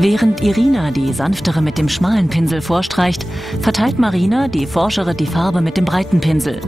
Während Irina die sanftere mit dem schmalen Pinsel vorstreicht, verteilt Marina, die Forschere, die Farbe mit dem breiten Pinsel.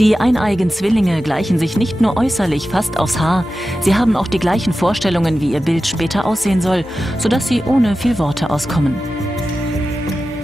Die eineigen Zwillinge gleichen sich nicht nur äußerlich fast aufs Haar, sie haben auch die gleichen Vorstellungen, wie ihr Bild später aussehen soll, sodass sie ohne viel Worte auskommen.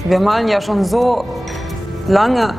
Wir malen ja schon so lange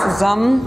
zusammen,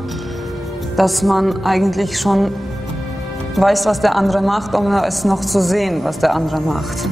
dass man eigentlich schon weiß, was der andere macht, um es noch zu sehen, was der andere macht.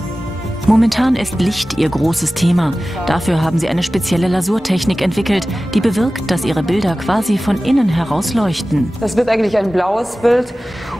Momentan ist Licht ihr großes Thema. Dafür haben sie eine spezielle Lasurtechnik entwickelt, die bewirkt, dass ihre Bilder quasi von innen heraus leuchten. Das wird eigentlich ein blaues Bild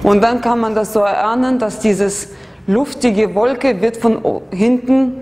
und dann kann man das so erahnen, dass dieses luftige Wolke wird von hinten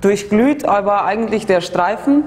durchglüht, aber eigentlich der Streifen,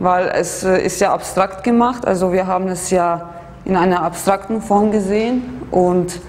weil es äh, ist ja abstrakt gemacht, also wir haben es ja in einer abstrakten Form gesehen und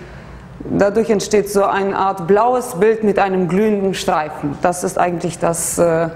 Dadurch entsteht so eine Art blaues Bild mit einem glühenden Streifen. Das ist eigentlich das, äh,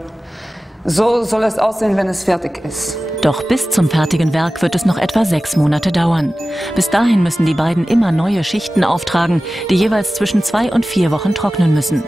so soll es aussehen, wenn es fertig ist. Doch bis zum fertigen Werk wird es noch etwa sechs Monate dauern. Bis dahin müssen die beiden immer neue Schichten auftragen, die jeweils zwischen zwei und vier Wochen trocknen müssen.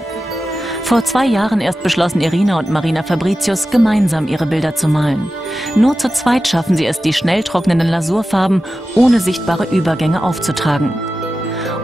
Vor zwei Jahren erst beschlossen Irina und Marina Fabricius, gemeinsam ihre Bilder zu malen. Nur zu zweit schaffen sie es, die schnell trocknenden Lasurfarben ohne sichtbare Übergänge aufzutragen.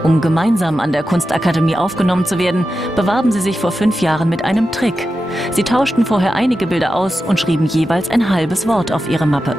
Um gemeinsam an der Kunstakademie aufgenommen zu werden, bewarben sie sich vor fünf Jahren mit einem Trick. Sie tauschten vorher einige Bilder aus und schrieben jeweils ein halbes Wort auf ihre Mappe.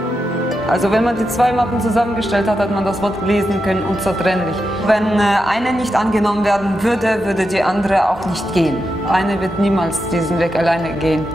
Also wenn man die zwei Mappen zusammengestellt hat, hat man das Wort lesen können, unzertrennlich. Wenn äh, eine nicht angenommen werden würde, würde die andere auch nicht gehen. Eine wird niemals diesen Weg alleine gehen.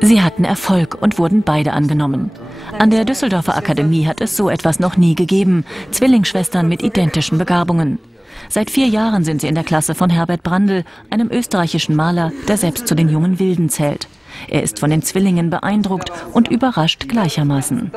Sie hatten Erfolg und wurden beide angenommen. An der Düsseldorfer Akademie hat es so etwas noch nie gegeben. Zwillingsschwestern mit identischen Begabungen. Seit vier Jahren sind sie in der Klasse von Herbert Brandl, einem österreichischen Maler, der selbst zu den jungen Wilden zählt. Er ist von den Zwillingen beeindruckt und überrascht gleichermaßen.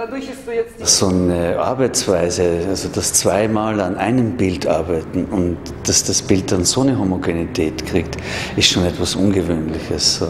So eine Arbeitsweise, also das zweimal an einem Bild arbeiten und dass das Bild dann so eine Homogenität kriegt, ist schon etwas Ungewöhnliches.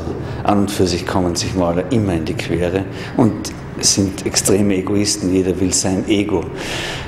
An und für sich kommen sich Maler immer in die Quere und sind extreme Egoisten. Jeder will sein Ego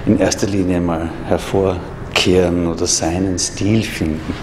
in erster Linie mal hervor kehren oder seinen Stil finden.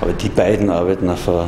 Aber die beiden arbeiten auf eine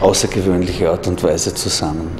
außergewöhnliche Art und Weise zusammen.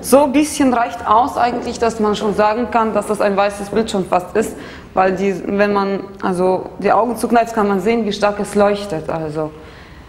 So ein bisschen reicht aus eigentlich, dass man schon sagen kann, dass das ein weißes Bild schon fast ist, weil die, wenn man also die Augen zukneift, kann man sehen, wie stark es leuchtet. Also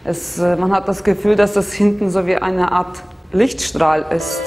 es, äh, man hat das Gefühl, dass das hinten so wie eine Art Lichtstrahl ist.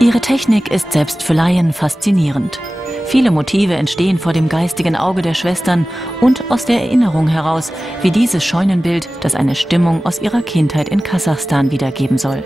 Ihre Technik ist selbst für Laien faszinierend. Viele Motive entstehen vor dem geistigen Auge der Schwestern und aus der Erinnerung heraus, wie dieses Scheunenbild, das eine Stimmung aus ihrer Kindheit in Kasachstan wiedergeben soll.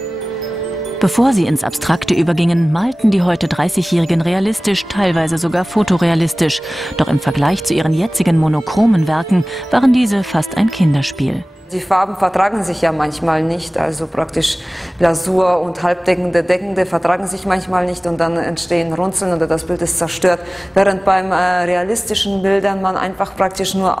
Bevor sie ins Abstrakte übergingen, malten die heute 30-Jährigen realistisch, teilweise sogar fotorealistisch. Doch im Vergleich zu ihren jetzigen monochromen Werken waren diese fast ein Kinderspiel. Die Farben vertragen sich ja manchmal nicht, also praktisch Lasur und halbdeckende, deckende vertragen sich manchmal nicht und dann entstehen Runzeln oder das Bild ist zerstört. Während beim äh, realistischen Bildern man einfach praktisch nur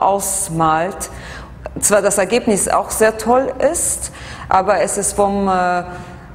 ausmalt. Zwar das Ergebnis auch sehr toll ist, aber es ist vom äh,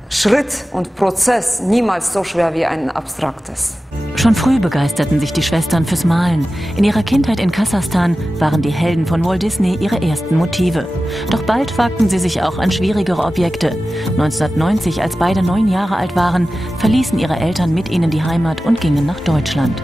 Schritt und Prozess niemals so schwer wie ein abstraktes. Schon früh begeisterten sich die Schwestern fürs Malen. In ihrer Kindheit in Kasachstan waren die Helden von Walt Disney ihre ersten Motive. Doch bald wagten sie sich auch an schwierigere Objekte. 1990, als beide neun Jahre alt waren, verließen ihre Eltern mit ihnen die Heimat und gingen nach Deutschland.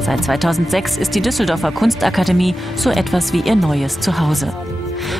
Seit 2006 ist die Düsseldorfer Kunstakademie so etwas wie ihr neues Zuhause.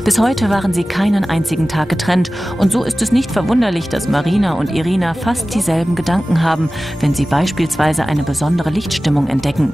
Bis heute waren sie keinen einzigen Tag getrennt und so ist es nicht verwunderlich, dass Marina und Irina fast dieselben Gedanken haben, wenn sie beispielsweise eine besondere Lichtstimmung entdecken.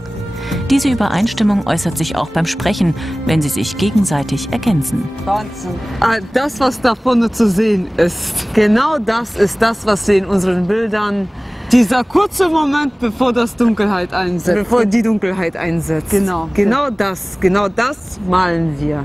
Diese Übereinstimmung äußert sich auch beim Sprechen, wenn sie sich gegenseitig ergänzen. Wahnsinn. Ah, das, was da vorne zu sehen ist, genau das ist das, was wir in unseren Bildern dieser kurze Moment, bevor das Dunkelheit einsetzt. Bevor die Dunkelheit einsetzt. Genau. Genau das, genau das malen wir.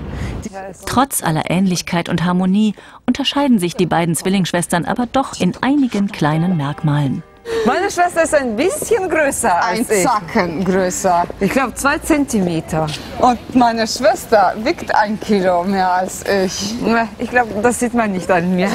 Trotz aller Ähnlichkeit und Harmonie unterscheiden sich die beiden Zwillingsschwestern aber doch in einigen kleinen Merkmalen. Meine Schwester ist ein bisschen größer als ein ich. Zacken größer. Ich glaube zwei Zentimeter. Und meine Schwester wiegt ein Kilo mehr als ich. Ich glaube, das sieht man nicht an mir.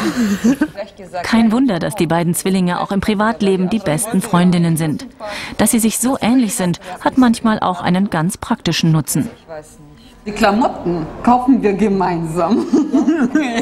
Kein Wunder, dass die beiden Zwillinge auch im Privatleben die besten Freundinnen sind. Dass sie sich so ähnlich sind, hat manchmal auch einen ganz praktischen Nutzen. Die Klamotten kaufen wir gemeinsam.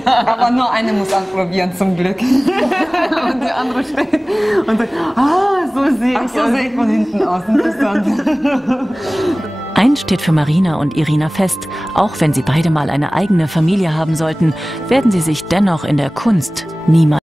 Ja, aber nur eine muss anprobieren, zum Glück. Und die andere steht und sagt, ah, so sehe ich, so sehe ich von hinten aus. Interessant. Eins steht für Marina und Irina fest, auch wenn sie beide mal eine eigene Familie haben sollten, werden sie sich dennoch in der Kunst niemals